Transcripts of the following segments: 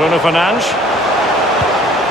Bruno Fernandes.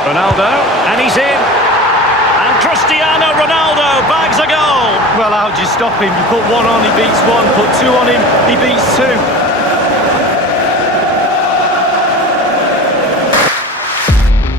Ronaldo, and he's in. And Cristiano Ronaldo bags a goal. Well, how do you stop him? You put one on, he beats one. Put two on him, he beats two.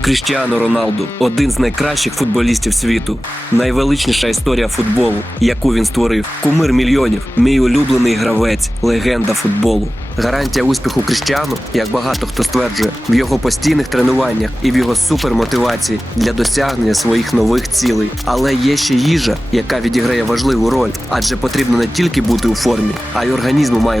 Кріштіано Роналду один з найкращих футболістів світу, найвеличніша історія футболу, яку він створив. Кумир мільйонів, мій улюблений гравець, легенда футболу. Гарантія успіху Кріштіану, як багато хто стверджує, в його постійних тренуваннях і в його супермотивації для досягнення своїх нових цілей. Але є ще їжа, яка відіграє важливу роль, адже потрібно не тільки бути у формі, а й організму має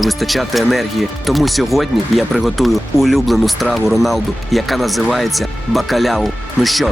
вистачати енергії. Тому сьогодні я приготую улюблену страву Роналду, яка називається бакаляу. Ну що,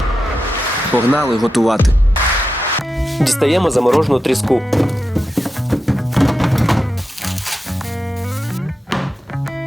погнали готувати. Дістаємо заморожену тріску.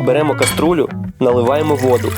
Беремо каструлю, наливаємо воду.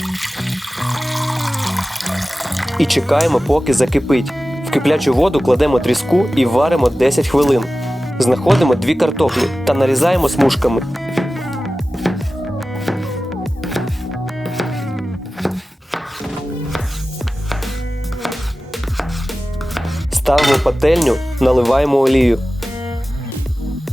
І чекаємо, поки закипить. В киплячу воду кладемо тріску і варимо 10 хвилин. Знаходимо дві картоплі та нарізаємо смужками. Ставимо пательню, наливаємо олію.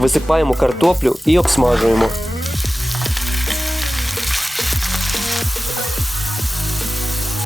Висипаємо картоплю і обсмажуємо.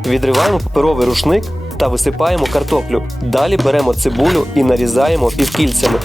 Відриваємо паперовий рушник та висипаємо картоплю. Далі беремо цибулю і нарізаємо півкільцями.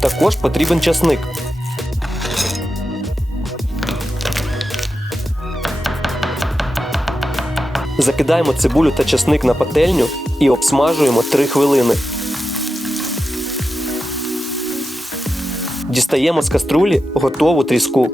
Також потрібен часник. Закидаємо цибулю та часник на пательню і обсмажуємо 3 хвилини. Дістаємо з каструлі готову тріску.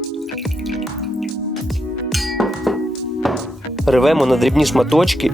Ревемо на дрібні шматочки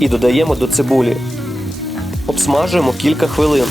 і додаємо до цибулі. Обсмажуємо кілька хвилин.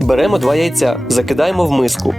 Беремо два яйця, закидаємо в миску.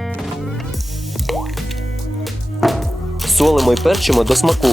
Солимо і перчимо до смаку.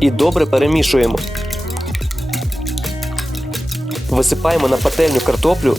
І добре перемішуємо. Висипаємо на пательню картоплю.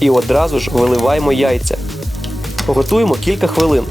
І одразу ж виливаємо яйця. Готуємо кілька хвилин.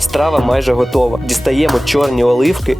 Страва майже готова. Дістаємо чорні оливки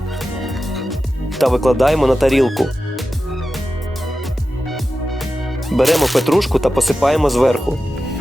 та викладаємо на тарілку. Беремо петрушку та посипаємо зверху.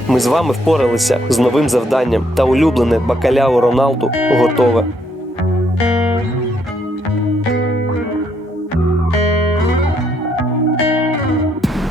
Ми з вами впоралися з новим завданням та улюблене бакаляу Роналду готове.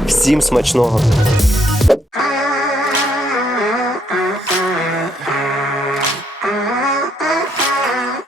Всім смачного!